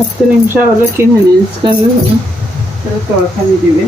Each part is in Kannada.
ಹತ್ತು ನಿಮಿಷ ಅವಲಕ್ಕಿನ ನೆನೆಸ್ಕೊಂಡು ತೊಳ್ಕೊಂಡಿದ್ದೀವಿ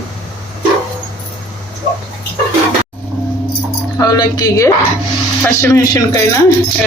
ಅವಲಕ್ಕಿಗೆ ಹಸಿಮೆಣಸಿನ್ಕಾಯಿನ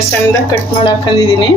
ಸಣ್ಣದಾಗಿ ಕಟ್ ಮಾಡಿ ಹಾಕೊಂಡಿದ್ದೀನಿ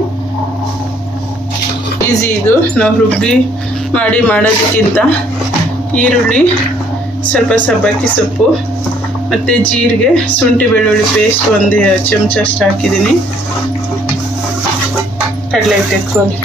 ಈಸಿ ಇದು. ನಾವು ರುಬ್ಬಿ ಮಾಡಿ ಮಾಡೋದಕ್ಕಿಂತ ಈರುಳ್ಳಿ, ಸ್ವಲ್ಪ ಸಬ್ಬಕ್ಕಿ ಸೊಪ್ಪು, ಮತ್ತು ಜೀರಿಗೆ, ಶುಂಠಿ ಬೆಳ್ಳುಳ್ಳಿ ಪೇಸ್ಟ್ ಒಂದು ಚಮಚ ಅಷ್ಟು ಹಾಕಿದ್ದೀನಿ. ಕಡಲೆ ಎತ್ಕೊಳ್ಳಿ.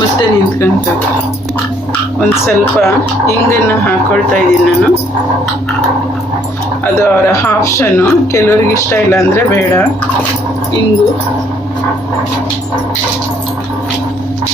ಮತ್ತೆ ನಿಂತ್ಕೊಂತ ಒಂದು ಸ್ವಲ್ಪ ಹಿಂಗನ್ನು ಹಾಕೊಳ್ತಾ ಇದ್ದೀನಿ ನಾನು. ಅದು ಅವರ ಆಪ್ಷನ್ನು ಕೆಲವ್ರಿಗೆ ಇಷ್ಟ ಇಲ್ಲ ಅಂದರೆ ಬೇಡ. ಹಿಂಗು.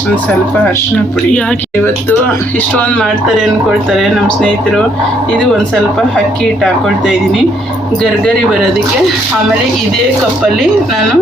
ಒಂದು ಸ್ವಲ್ಪ ಅರಿಶಿನ ಪುಡಿ. ಯಾಕೆ? ಇವತ್ತು ಇಷ್ಟೊಂದು ಮಾಡ್ತಾರೆ ಅಂದ್ಕೊಳ್ತಾರೆ ನಮ್ಮ ಸ್ನೇಹಿತರು. ಇದು ಒಂದು ಸ್ವಲ್ಪ ಅಕ್ಕಿ ಹಿಟ್ಟು ಹಾಕೊಳ್ತಾ ಇದ್ದೀನಿ. ಗರ್ಗರಿ ಬರೋದಕ್ಕೆ. ಆಮೇಲೆ ಇದೇ ಕಪ್ಪಲ್ಲಿ ನಾನು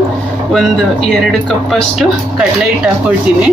ಒಂದು ಎರಡು ಕಪ್ಪಷ್ಟು ಕಡಲೆ ಹಿಟ್ಟು ಹಾಕೊಳ್ತೀನಿ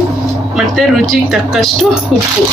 ಮತ್ತು ರುಚಿಗೆ ತಕ್ಕಷ್ಟು ಉಪ್ಪು.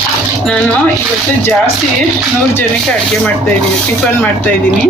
ನಾನು ಇವತ್ತು ಜಾಸ್ತಿ ನೂರು ಜನಕ್ಕೆ ಅಡುಗೆ ಮಾಡ್ತಾಯಿದ್ದೀನಿ ಟಿಫನ್ ಮಾಡ್ತಾಯಿದ್ದೀನಿ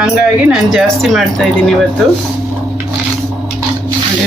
ಹಾಗಾಗಿ ನಾನು ಜಾಸ್ತಿ ಮಾಡ್ತಾಯಿದ್ದೀನಿ ಇವತ್ತು.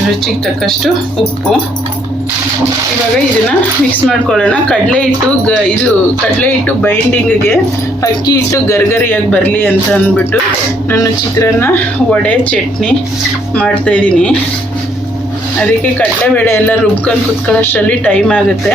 ರುಚಿಗೆ ತಕ್ಕಷ್ಟು ಉಪ್ಪು. ಇವಾಗ ಇದನ್ನ ಮಿಕ್ಸ್ ಮಾಡ್ಕೊಳ್ಳೋಣ. ಕಡಲೆ ಹಿಟ್ಟು ಗ, ಇದು ಕಡಲೆ ಹಿಟ್ಟು ಬೈಂಡಿಂಗ್ಗೆ ಅಕ್ಕಿ ಹಿಟ್ಟು ಗರ್ಗರಿಯಾಗಿ ಬರಲಿ ಅಂತ ಅಂದ್ಬಿಟ್ಟು ನಾನು ಚಿತ್ರಾನ್ನ, ವಡೆ, ಚಟ್ನಿ ಮಾಡ್ತಾಯಿದ್ದೀನಿ ಅದಕ್ಕೆ ಕಡಲೆ ಕಡಲೆಬೇಳೆ ಎಲ್ಲ ರುಬ್ಕೊಂಡು ಕುತ್ಕೊಳ್ಳೋಷ್ಟರಲ್ಲಿ ಟೈಮ್ ಆಗುತ್ತೆ.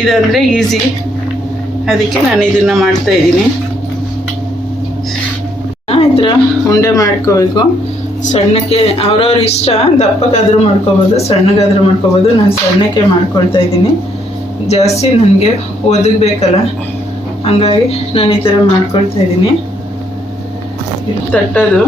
ಇದಂದರೆ ಈಸಿ ಅದಕ್ಕೆ ನಾನು ಇದನ್ನು ಮಾಡ್ತಾಯಿದ್ದೀನಿ ಈ ಥರ ಉಂಡೆ ಮಾಡ್ಕೋಬೇಕು. ಸಣ್ಣಕ್ಕೆ ಅವ್ರವ್ರ ಇಷ್ಟ ದಪ್ಪಕ್ಕಾದ್ರೂ ಮಾಡ್ಕೋಬೋದು, ಸಣ್ಣಗಾದ್ರೂ ಮಾಡ್ಕೋಬೋದು. ನಾನು ಸಣ್ಣಕ್ಕೆ ಮಾಡ್ಕೊಳ್ತಾ ಇದ್ದೀನಿ. ಜಾಸ್ತಿ ನನಗೆ ಒದಗಬೇಕಲ್ಲ ಹಂಗಾಗಿ ನಾನು ಈ ಥರ ಮಾಡ್ಕೊಳ್ತಾ ಇದ್ದೀನಿ. ಇದು ತಟ್ಟೋದು.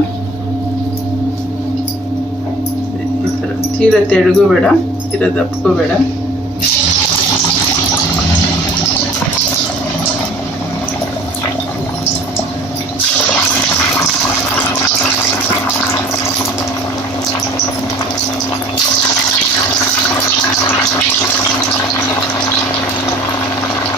ಈ ಥರ. ತೀರ ತೆಳಗೂ ಬೇಡ, ತೀರ ದಪ್ಪಗೂ ಬೇಡ.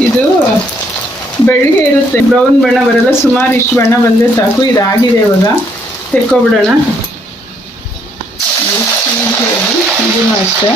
ಇದು ಬೆಳಿಗ್ಗೆ ಇರುತ್ತೆ. ಬ್ರೌನ್ ಬಣ್ಣ ಬರಲ್ಲ, ಸುಮಾರು ಇಷ್ಟು ಬಣ್ಣ ಬಂದರೆ ಸಾಕು. ಇದಾಗಿದೆ ಇವಾಗ. ತೆಕ್ಕೋಬಿಡೋಣ. ಅಷ್ಟೇ.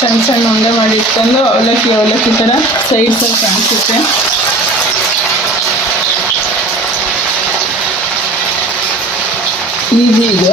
ಸಣ್ಣ ಸಣ್ಣ ಉಂಡೆ ಮಾಡಿ ಇಟ್ಕೊಂಡು ಅವಲಕ್ಕಿ ಅವಲಕ್ಕಿ ಥರ ಸೈಡ್ಸಲ್ಲಿ ಕಾಣಿಸುತ್ತೆ. ಈಜಿ ಇದೆ.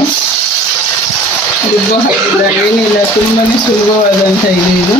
ರುಬ್ಬೋ ಹಾಕಿಲ್ಲ ಏನಿಲ್ಲ ತುಂಬಾ ಸುಲಭವಾದಂತ ಇದು ಇದು.